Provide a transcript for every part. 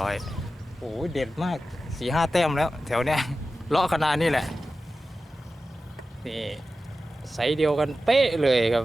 ร้อยโอ้ยเด็ดมากสี่ห้าแต้มแล้ว แถวเนี้ยเลาะขนาดนี้แหละนี่ใสเดียวกันเป๊ะเลยครับ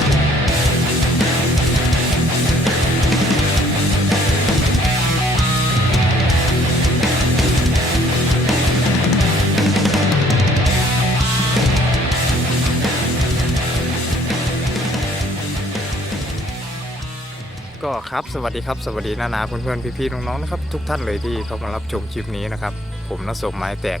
ครับ สวัสดีครับ สวัสดีนานาเพื่อนๆพี่ๆน้องๆนะครับ ทุกท่านเลยที่เข้ามารับชมคลิปนี้นะครับ ผมนสมไม้แตก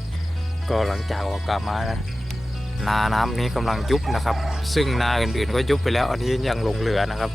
ก็หลังจากออกกลับมานะนาน้ำนี้กำลังยุบนะครับ ซึ่งนาอื่นๆก็ยุบไปแล้ว อันนี้ยังลงเหลือนะครับ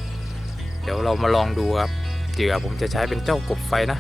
เดี๋ยวเรามาลองดูครับเหยื่อผมจะใช้เป็นเจ้ากบไฟนะ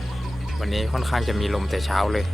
วันนี้ค่อนข้างจะมีลมแต่เช้าเลย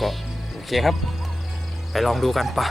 ก็โอเคครับ ไปลองดูกันปะ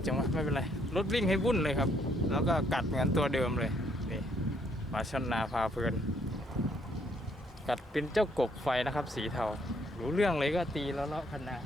ดจังวะไม่เป็นไร รถวิ่งให้วุ่นเลยครับ แล้วก็กัดเหมือนตัวเดิมเลยนี่ปลาช่อนนาพาเพลิน กัดเป็นเจ้ากบไฟนะครับ สีเทารู้เรื่องเลยก็ตีแล้วเลาะคันนา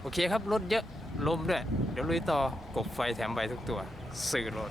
โอเคครับรถเยอะลมด้วย เดี๋ยวลุยต่อกบไฟแถมใบทุกตัว สื่อรถ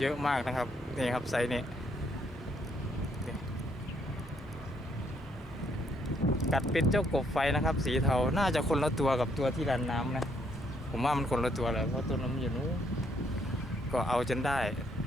เยอะมากนะครับ นี่ครับไซส์นี้นี่กัดเป็นเจ้ากบไฟนะครับ สีเทาน่าจะคนละตัวกับตัวที่รันน้ำนะ ผมว่ามันคนละตัวแหละเพราะตัวนั้นมันอยู่นู้นก็เอาจนได้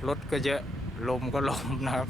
รถก็เยอะลมก็ลมนะครับ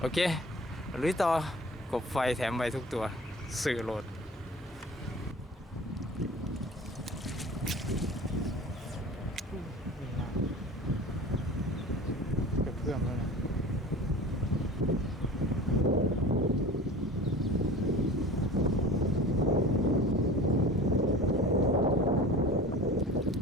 โอเคลุยต่อกบไฟแถมไปทุกตัว สื่อโหลด จะเพื่อมแล้วนะ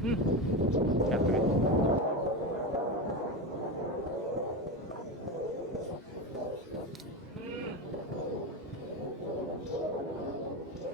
อืมจับเลย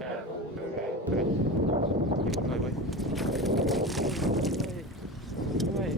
อ่าไปเลยอยู่ด้วยเว้ยด้วย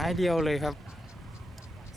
ไม้เดียวเลยครับ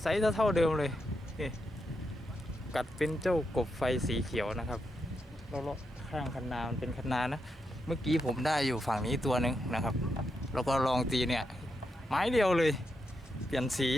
ไซส์เท่าเดิมเลยนี่กัดเป็นเจ้ากบไฟสีเขียวนะครับแล้วข้างคันนามันเป็นคันนานะ เมื่อกี้ผมได้อยู่ฝั่งนี้ตัวหนึ่งนะครับ แล้วก็ลองตีเนี่ย ไม้เดียวเลย เปลี่ยนสี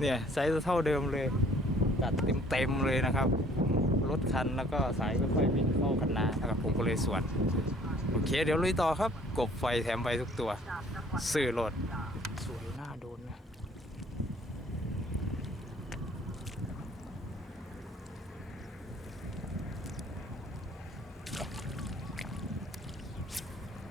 เนี่ยไซส์เท่าเดิมเลย กัดเต็มๆเลยนะครับรถคันแล้วก็สายค่อยๆวิ่งเข้าคันนานะครับผมก็เลยสวนโอเคเดี๋ยวลุยต่อครับ กบไฟแถมไปทุกตัว สื่อโหลด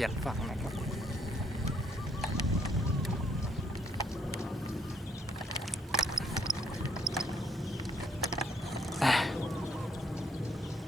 ปลี่ยนฝั่งนะครับ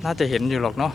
น่าจะเห็นอยู่หรอกเนาะ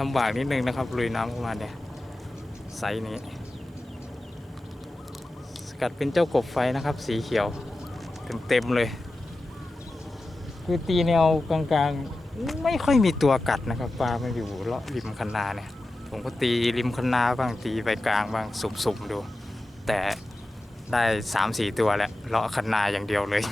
ลำบากนิดนึงนะครับลุยน้ำเข้ามาเนี่ยไซส์นี้ สกัดเป็นเจ้ากบไฟนะครับ สีเขียว เต็มๆเลย คือตีแนวกลางๆ ไม่ค่อยมีตัวกัดนะครับปลามันอยู่เลาะริมคันนาเนี่ย ผมก็ตีริมคันนาบ้างตีไปกลางบ้างสุ่มๆดู แต่ได้สามสี่ตัวแหละเลาะคันนาอย่างเดียวเลย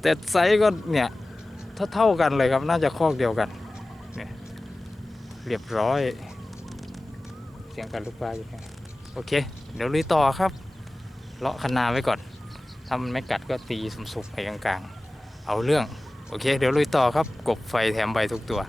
แต่ไซส์ก็เนี่ยเท่ากันเลยครับน่าจะคอกเดียวกันเนี่ยเรียบร้อย เสียงกันลูกปลาอยู่นี่ยโอเค เดี๋ยวลุยต่อครับ เลาะคันนาไว้ก่อนถ้ามันไม่กัดก็ตีสุ่มๆไปกลางๆ เอาเรื่อง โอเค เดี๋ยวลุยต่อครับ กบไฟแถมใบทุกตัว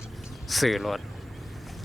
สื่อรถ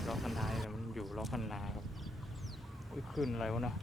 ล้อคันนาเนี่ยมันอยู่ล้อ คันนาครับ อุ้ยขึ้นอะไรวะเนาะ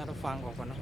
ญาตรับฟังออกก่อนนะ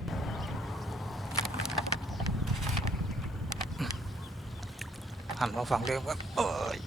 หันมาฟังเดิมครับเอ้ย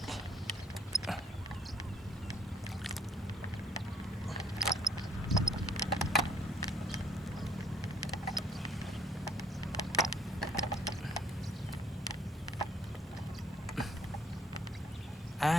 อ่า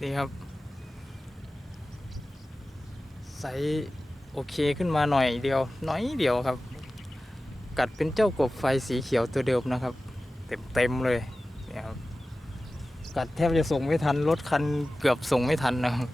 นี่ครับไซส์โอ เคขึ้นมาหน่อยเดียวน้อยเดียวครับ กัดเป็นเจ้ากบไฟสีเขียวตัวเดิมนะครับ เต็มเต็มเลยเนี่ยครับกัดแทบจะส่งไม่ทันรถคันเกือบส่งไม่ทันนะครับ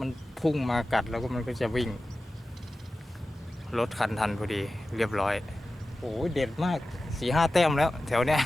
มันพุ่งมากัดแล้วก็มันก็จะวิ่ง รถคันทันพอดี เรียบร้อยโอ้เด็ดมากสี่ห้าแต้มแล้ว แถวเนี้ย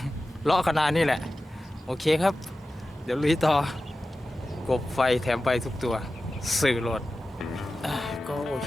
เลาะขนาดนี่แหละ โอเคครับ เดี๋ยวลุยต่อกบไฟแถมไปทุกตัว สื่อรถ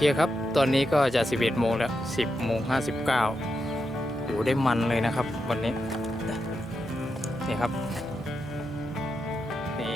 คครับ ตอนนี้ก็จะ 11 โมงแล้ว 10 โมง 59โอ้ได้มันเลยนะครับ วันนี้ นี่ครับ นี่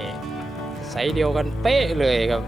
ไซส์เดียวกันเป๊ะเลยครับ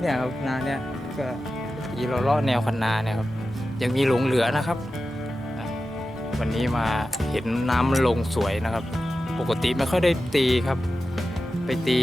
เนี่ยครับนาเนี่ยก็อีเราเลาะแนวคันนาเนี่ยครับ ยังมีหลงเหลือนะครับ วันนี้มาเห็นน้ำลงสวยนะครับ ปกติไม่ค่อยได้ตีครับ ไปตี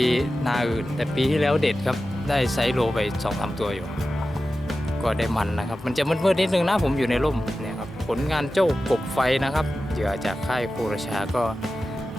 นาอื่น แต่ปีที่แล้วเด็ดครับ ได้ไซโลไปสองสามตัวอยู่ ก็ได้มันนะครับ มันจะมืดๆนิดนึงนะผมอยู่ในร่มเนี่ยครับผลงานเจ้ากบไฟนะครับเหยื่อจากค่ายโครชาก็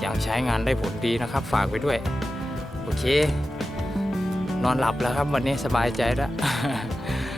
ยังใช้งานได้ผลดีนะครับ ฝากไว้ด้วย โอเค นอนหลับแล้วครับวันนี้สบายใจแล้ว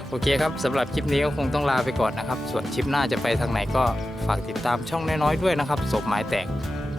โอเคครับสำหรับคลิปนี้ก็คงต้องลาไปก่อนนะครับ ส่วนคลิปหน้าจะไปทางไหนก็ฝากติดตามช่องน้อยๆด้วยนะครับศพหมายแตก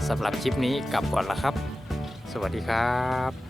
สำหรับคลิปนี้กลับก่อนละครับ สวัสดีครับ